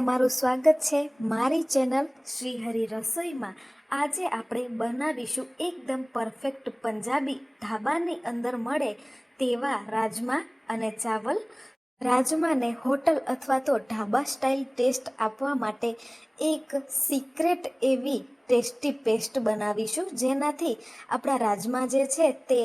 તમારું સ્વાગત છે મારી ચેનલ શ્રીહરિ રસોઈમાં. આજે આપણે બનાવીશું એકદમ પરફેક્ટ પંજાબી ઢાબાની અંદર મળે તેવા રાજમા અને ચાવલ. રાજમાને હોટલ અથવા તો ઢાબા સ્ટાઇલ ટેસ્ટ આપવા માટે એક સિક્રેટ એવી ટેસ્ટી પેસ્ટ બનાવીશું, જેનાથી આપણા રાજમા જે છે તે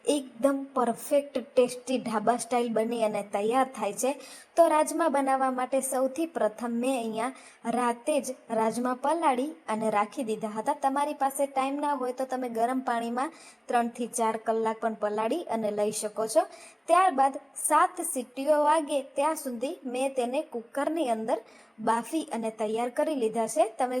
એકદમ પરફેક્ટ ટેસ્ટી ઢાબા સ્ટાઇલ બની અને તૈયાર થાય છે. તો રાજમા બનાવવા માટે સૌથી પ્રથમ મેં અહીંયા રાતે જ રાજમા પલાળી અને રાખી દીધા હતા. તમારી પાસે ટાઈમ ના હોય તો તમે ગરમ પાણીમાં ત્રણથી ચાર કલાક પણ પલાળી અને લઈ શકો છો. ત્યારબાદ સાત સીટીઓ વાગે ત્યાં સુધી મેં તેને કુકરની અંદર બાફી અને તૈયાર કરી લીધા છે. તમે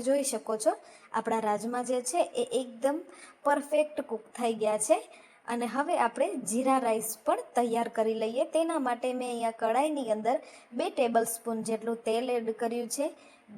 જોઈ શકો છો, આપણા રાજમા જે છે એ એકદમ પરફેક્ટ કૂક થઈ ગયા છે. અને હવે આપણે જીરા રાઈસ પણ તૈયાર કરી લઈએ. તેના માટે મેં અહીંયા કઢાઈની અંદર બે ટેબલ સ્પૂન જેટલું તેલ એડ કર્યું છે.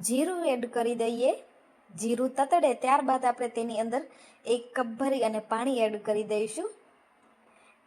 જીરું એડ કરી દઈએ. જીરું તતડે ત્યારબાદ આપણે તેની અંદર એક કપ ભરી અને પાણી એડ કરી દઈશું.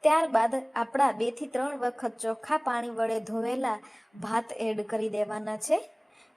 ત્યારબાદ આપણા બેથી ત્રણ વખત ચોખ્ખા પાણી વડે ધોવેલા ભાત એડ કરી દેવાના છે.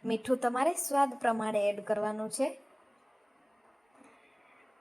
મીઠું તમારે સ્વાદ પ્રમાણે એડ કરવાનું છે.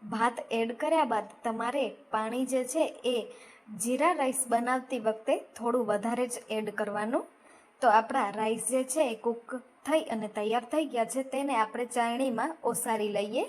ભાત એડ કર્યા બાદ તમારે પાણી જે છે એ જીરા રાઈસ બનાવતી વખતે થોડું વધારે જ એડ કરવાનું. તો આપણા રાઈસ જે છે એ કૂક થઈ અને તૈયાર થઈ ગયા છે, તેને આપણે ચાળણીમાં ઓસારી લઈએ.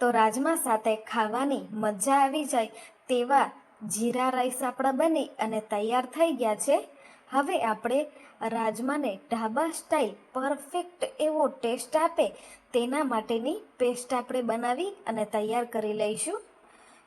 તો રાજમા સાથે ખાવાની મજા આવી જાય તેવા જીરા રાઈસ આપણા બની અને તૈયાર થઈ ગયા છે. હવે આપણે રાજમાને ઢાબા સ્ટાઇલ પરફેક્ટ એવો ટેસ્ટ આપે તેના માટેની પેસ્ટ આપણે બનાવી અને તૈયાર કરી લઈશું.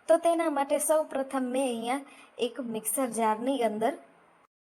તો તેના માટે સૌ પ્રથમ મેં અહીંયા એક મિક્સર જારની અંદર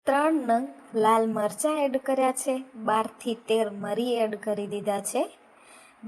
ત્રણ નંગ લાલ મરચાં એડ કર્યા છે. બારથી તેર મરી એડ કરી દીધા છે.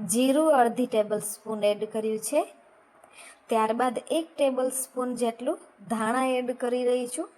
જીરું અડધી ટેબલ સ્પૂન એડ કર્યું છે. ત્યારબાદ એક ટેબલ સ્પૂન જેટલું ધાણા એડ કરી રહી છું.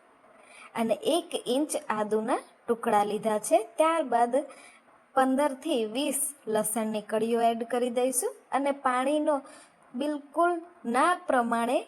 અને એક ઇંચ આદુના ટુકડા લીધા છે. ત્યારબાદ પંદરથી વીસ લસણની કળીઓ એડ કરી દઈશું અને પાણીનો બિલકુલ ના પ્રમાણે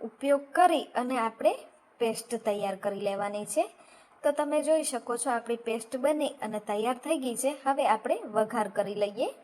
ઉપયોગ કરી અને આપણે પેસ્ટ તૈયાર કરી લેવાની છે. તો તમે જોઈ શકો છો, આપણી પેસ્ટ બની અને તૈયાર થઈ ગઈ છે. હવે આપણે વઘાર કરી લઈએ.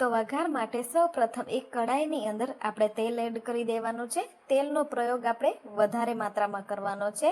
તો વઘાર માટે સૌ પ્રથમ એક કડાઈની અંદર આપણે તેલ એડ કરી દેવાનું છે. તેલનો પ્રયોગ આપણે વધારે માત્રામાં કરવાનો છે.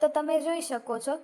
તો તમે જોઈ શકો છો,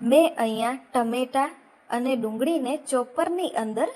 મેં અહીંયા ટમેટા અને ડુંગળીને ચોપરની અંદર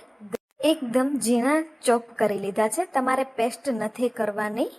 એકદમ ઝીણા ચોપ કરી લીધા છે. તમારે પેસ્ટ નથી કરવાની.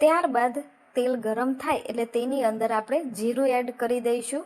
ત્યારબાદ તેલ ગરમ થાય એટલે તેની અંદર આપણે જીરું એડ કરી દઈશું.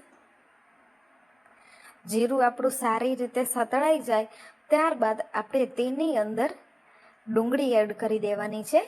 જીરું આપણું સારી રીતે સતળાઈ જાય ત્યારબાદ આપણે તેની અંદર ડુંગળી એડ કરી દેવાની છે.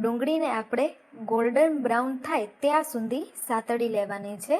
ડુંગળીને આપણે ગોલ્ડન બ્રાઉન થાય ત્યાં સુધી સાતડી લેવાની છે.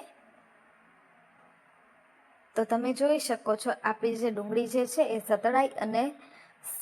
તો તમે જોઈ શકો છો, આપણી જે ડુંગળી જે છે એ સતળાઈ અને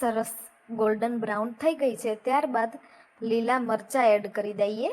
સરસ ગોલ્ડન બ્રાઉન થઈ ગઈ છે. ત્યારબાદ લીલા મરચાં એડ કરી દઈએ.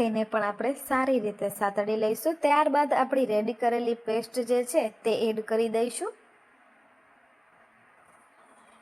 તેને પણ આપણે સારી રીતે સાતડી લઈશું. ત્યારબાદ આપણી રેડી કરેલી પેસ્ટ જે છે તે એડ કરી દઈશું.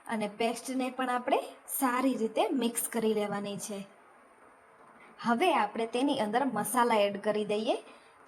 અને પેસ્ટને પણ આપણે સારી રીતે મિક્સ કરી લેવાની છે. હવે આપણે તેની અંદર મસાલા એડ કરી દઈએ.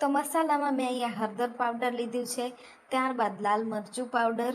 તો મસાલામાં મેં અહીંયા હળદર પાવડર લીધું છે. ત્યારબાદ લાલ મરચું પાવડર,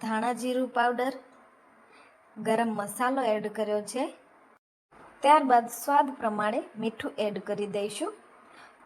ધાણા જીરું પાવડર, ગરમ મસાલો એડ કર્યો છે. ત્યારબાદ સ્વાદ પ્રમાણે મીઠું એડ કરી દઈશું.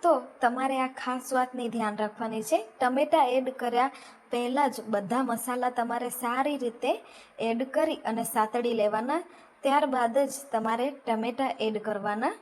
તો તમારે આ ખાસ વાતની ધ્યાન રાખવાની છે. ટમેટા એડ કર્યા પહેલાં જ બધા મસાલા તમારે સારી રીતે એડ કરી અને સાતળી લેવાના. ત્યારબાદ જ તમારે ટમેટા એડ કરવાના.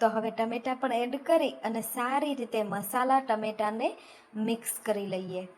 તો હવે ટમેટા પણ એડ કરી અને સારી રીતે મસાલા ટમેટાને મિક્સ કરી લઈએ.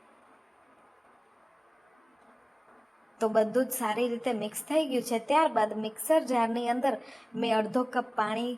તો બધું જ સારી રીતે મિક્સ થઈ ગયું છે. ત્યારબાદ મિક્સર જારની અંદર મેં અડધો કપ પાણી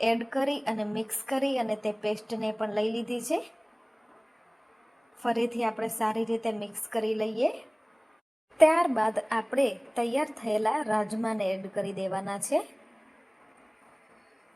એડ કરી અને મિક્સ કરી અને તે પેસ્ટને પણ લઈ લીધી છે. ફરીથી આપણે સારી રીતે મિક્સ કરી લઈએ. ત્યારબાદ આપણે તૈયાર થયેલા રાજમાને એડ કરી દેવાના છે.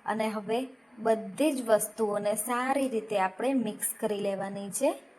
અને હવે બધી જ વસ્તુઓને સારી રીતે આપણે મિક્સ કરી લેવાની છે.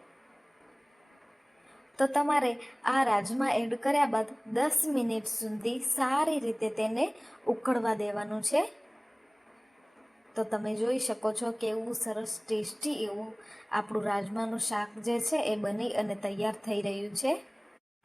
તો તમારે આ રાજમા એડ કર્યા બાદ દસ મિનિટ સુધી સારી રીતે તેને ઉકળવા દેવાનું છે. તો તમે જોઈ શકો છો કે એવું સરસ ટેસ્ટી એવું આપણું રાજમાનું શાક જે છે એ બની અને તૈયાર થઈ રહ્યું છે.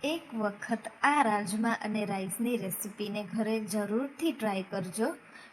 એક વખત આ રાજમા અને રાઈસની રેસીપીને ઘરે જરૂરથી ટ્રાય કરજો.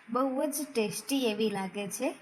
બહુ જ ટેસ્ટી એવી લાગે છે.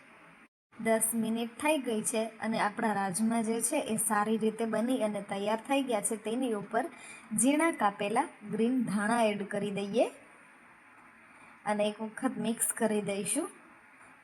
દસ મિનિટ થઈ ગઈ છે અને આપણા રાજમા જે છે એ સારી રીતે બની અને તૈયાર થઈ ગયા છે. તેની ઉપર ઝીણા કાપેલા ગ્રીન ધાણા એડ કરી દઈએ અને એક વખત મિક્સ કરી દઈશું.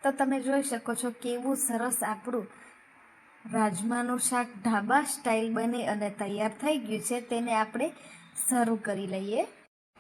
તો તમે જોઈ શકો છો કેવું સરસ આપણું રાજમાનું શાક ઢાબા સ્ટાઇલ બની અને તૈયાર થઈ ગયું છે. તેને આપણે સર્વ કરી લઈએ.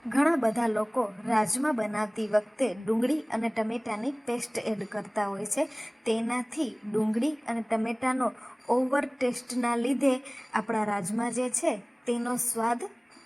ઘણા બધા લોકો રાજમા બનાવતી વખતે ડુંગળી અને ટમેટાની પેસ્ટ એડ કરતા હોય છે. તેનાથી ડુંગળી અને ટમેટાનો ઓવર ટેસ્ટના લીધે આપણા રાજમા જે છે તેનો સ્વાદ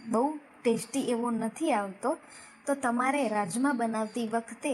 બહુ ટેસ્ટી એવો નથી આવતો. તો તમારે રાજમા બનાવતી વખતે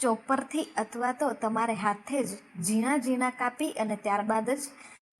ચોપરથી અથવા તો તમારે હાથે જ ઝીણા ઝીણા કાપી અને ત્યારબાદ જ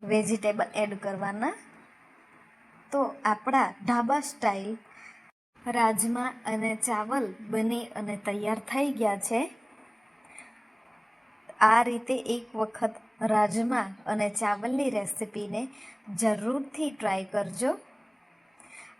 વેજીટેબલ એડ કરવાના. તો આપણા ઢાબા સ્ટાઇલ રાજમા અને ચાવલ બની અને તૈયાર થઈ ગયા છે. આ રીતે એક વખત રાજમા અને ચાવલની રેસિપીને જરૂરથી ટ્રાય કરજો.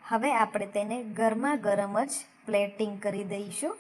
હવે આપણે તેને ગરમા ગરમ જ પ્લેટિંગ કરી દઈશું.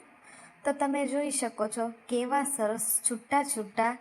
તો તમે જોઈ શકો છો કેવા સરસ છૂટા છૂટા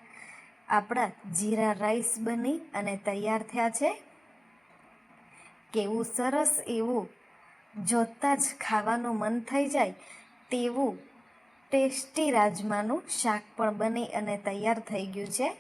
આપણા જીરા રાઈસ બની અને તૈયાર થયા છે. કેવું સરસ એવું જોતાં જ ખાવાનું મન થઈ જાય તેવું ટેસ્ટી રાજમાનું શાક પણ બની અને તૈયાર થઈ ગયું છે.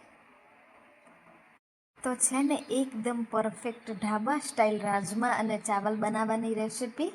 તો છે ને એકદમ પરફેક્ટ ઢાબા સ્ટાઇલ રાજમા અને ચાવલ બનાવવાની રેસીપી.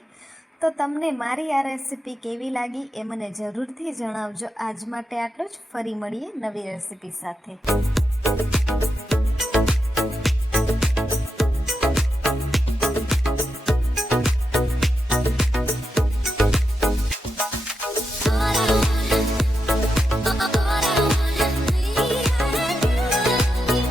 તો તમને મારી આ રેસીપી કેવી લાગી એ મને જરૂરથી જણાવજો. આજ માટે આટલું જ. ફરી મળીએ નવી રેસીપી સાથે.